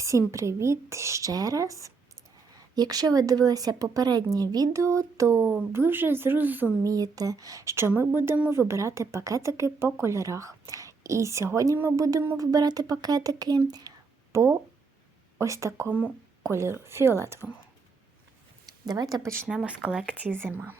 Всім привіт ще раз! Якщо ви дивилися попереднє відео, то ви вже зрозумієте, що ми будемо вибирати пакетики по кольорах. І сьогодні ми будемо вибирати пакетики по ось такому кольору фіолетовому. Давайте почнемо з колекції зима.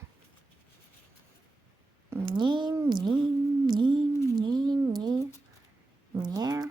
Ні, ні, ні, ні, ні, ні.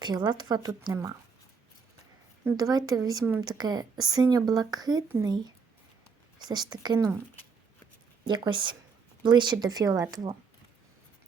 Фіолетова тут нема. Ну, давайте візьмемо таке синьо-блакитний. Все ж таки, ну, якось ближче до фіолетового.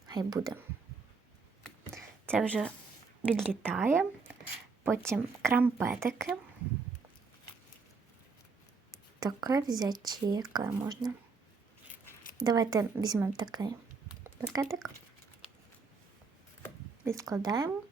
Хай буде. Це вже відлітає. Потім крампетики. Таке взяти яке можна. Давайте візьмемо такий пакетик. Відкладаємо.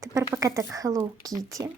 Тепер пакетик Hello Kitty.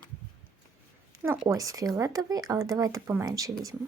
Ну, ось фіолетовий, але давайте поменше візьмемо.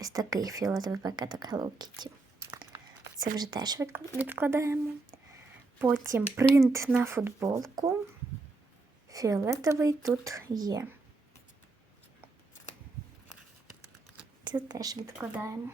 Ось такий фіолетовий пакетик Hello Kitty. Це вже теж відкладаємо. Потім принт на футболку. Фіолетовий тут є. Це теж відкладаємо.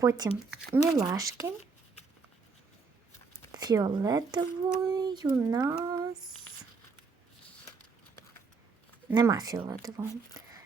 Потім мілашки. Фіолетовий у нас нема фіолетового.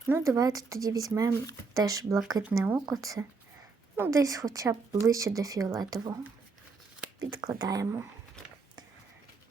Ну, давайте тоді візьмемо теж блакитне око. Це, ну, десь хоча б ближче до фіолетового. Відкладаємо.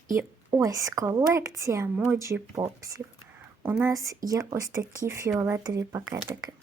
І ось колекція моджі попсів. У нас є ось такі фіолетові пакетики,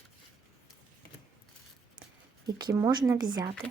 які можна взяти.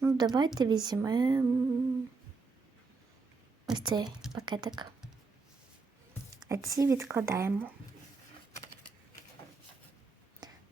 Ну, давайте візьмемо ось цей пакетик. А ці відкладаємо.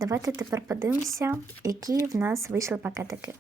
Давайте тепер подивимося, які в нас вийшли пакетики.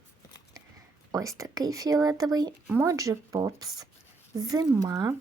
Ось такий фіолетовий Моджі Попс, зима,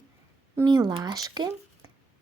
мілашки,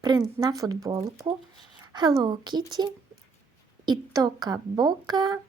принт на футболку, Hello Kitty і Тока Бока.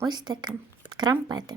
Ось таке. Крампети.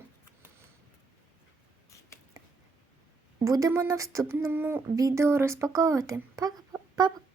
Будемо на наступному відео розпаковувати. Па-па-па-па.